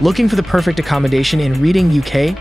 Looking for the perfect accommodation in Reading, UK?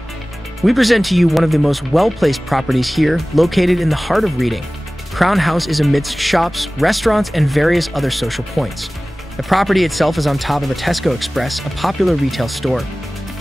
We present to you one of the most well-placed properties here, located in the heart of Reading. Crown House is amidst shops, restaurants, and various other social points. The property itself is on top of a Tesco Express, a popular retail store.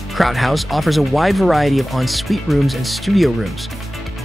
Crown House offers a wide variety of ensuite rooms and studio rooms.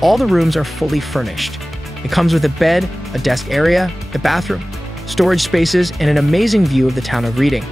All the rooms are fully furnished. It comes with a bed, a desk area, a bathroom, storage spaces, and an amazing view of the town of Reading.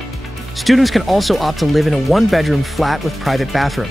Students can also opt to live in a one-bedroom flat with private bathroom.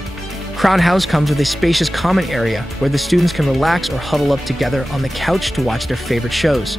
Crown House comes with a spacious common area where the students can relax or huddle up together on the couch to watch their favorite shows.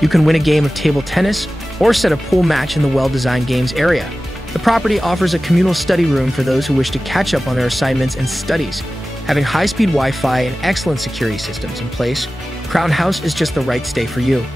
You can win a game of table tennis or set a pool match in the well-designed games area. The property offers a communal study room for those who wish to catch up on their assignments and studies. Having high-speed Wi-Fi and excellent security systems in place, Crown House is just the right stay for you.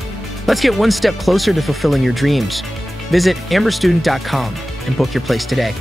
Let's get one step closer to fulfilling your dreams. Visit amberstudent.com and book your place today.